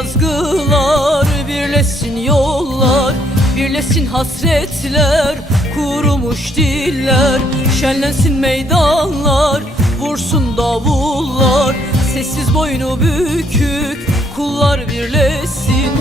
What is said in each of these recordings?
Yazgılar, birleşsin yollar Birleşsin hasretler, kurumuş diller Şenlensin meydanlar, vursun davullar Sessiz boynu bükük, kullar birleşsin.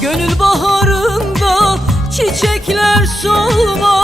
Gönül baharında çiçekler solmaz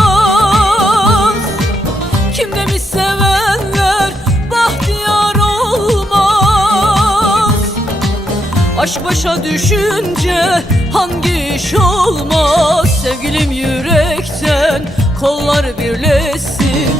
Aşk başa düşünce hangi iş olmaz? Sevgilim yürekten kollar birleşsin.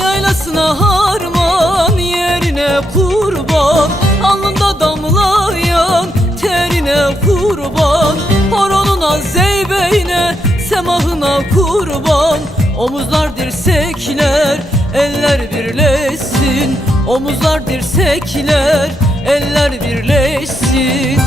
Yaylasına harman yerine kurban. Alnında damlayan terine kurban. Horonuna zeybeyne semahına kurban. Omuzlar dirsekler eller birleşsin. Omuzlar dirsekler eller birleşsin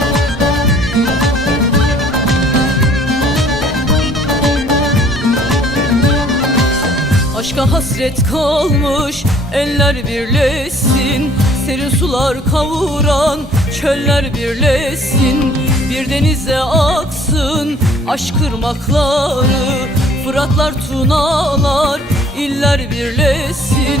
Aşka hasret kalmış eller birleşsin. Serin sular kavuran çöller birleşsin. Bir denize aksın aşk ırmakları Fıratlar tunalar iller birleşsin.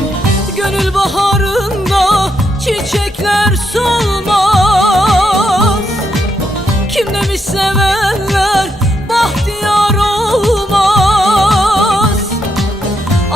Gönül baharında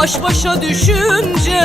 Aş başa düşünce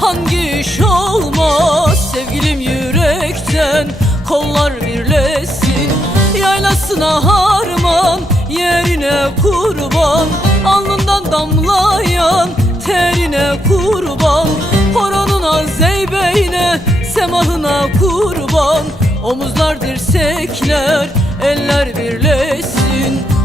hangi iş olmaz? Sevgilim yürekten kollar birleşsin. Yaylasına harman yerine kurban. Alnından damlayan terine kurban. Horonuna zeybeyne semahına kurban. Omuzlar dirsekler eller birleşsin.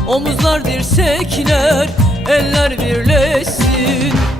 Omuzlar dirsekler eller birleşsin